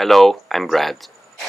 Hello, I'm Brad.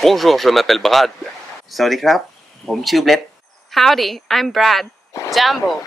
Bonjour, je m'appelle Brad. Salut crap, I'm Brad. Howdy, I'm Brad. Jumbo.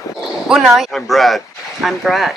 Good night. I'm Brad. I'm Brad.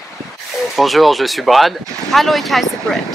Bonjour, je suis Brad. Hallo, ich heiße Brad.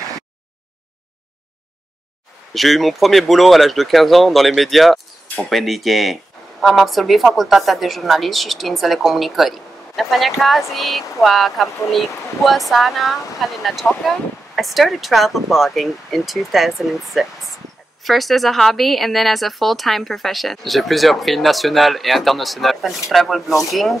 J'ai eu mon premier boulot à l'âge de 15 ans dans les médias. Open DJ. Am absolvit facultatea de jurnalism și științele comunicării. Nafanya kazi kwa kampuni kubwa sana pale natoka. I started travel blogging in 2006. First as a hobby and then as a full-time profession. J'ai plusieurs prix national et international. Pentru travel blogging,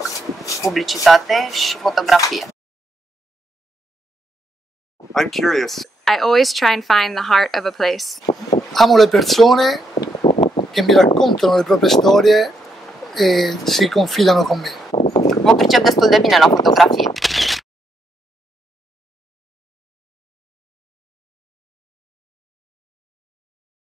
publicitate și fotografie. I'm curious. I always try and find the heart of a place. Amo le persone che mi raccontano le proprie storie e si confidano con me. Mă pricep destul de bine la fotografie.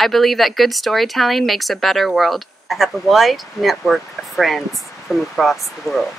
I believe that good storytelling makes a better world. I have a wide network of friends from across the world.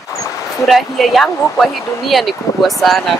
Furahia yangu kwa hii dunia ni kubwa sana.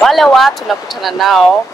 Wale watu nakutana nao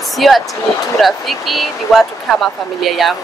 sio ati ni tu rafiki, ni watu kama familia yangu.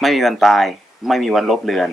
ไม่มีวันตาย ไม่มีวันลบเลือน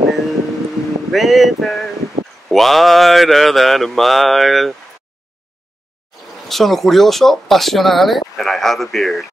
Moon River. Wider than a mile. Sono curioso, passionale. And I have a beard.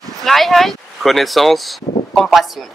Freiheit. Connaissance. Compassion.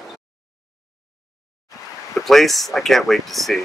The place I can't wait to see.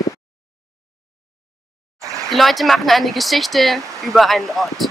Die Leute machen eine Geschichte über einen Ort.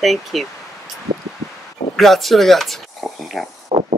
Thank you. Grazie ragazzi.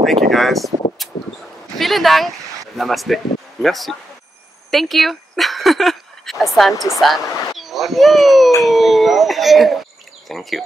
Thank you guys. Vielen Dank. Namaste. Merci. Thank you. Asante sana. Yay! Thank you.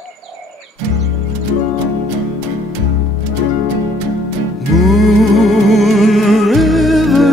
Moon river,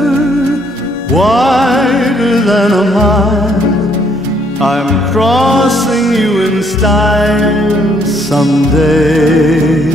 wider than a mile. I'm crossing you in style someday.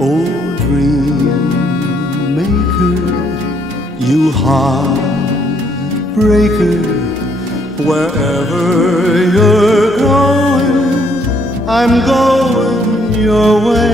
Oh, dream maker, you heartbreaker, wherever I'm going your way.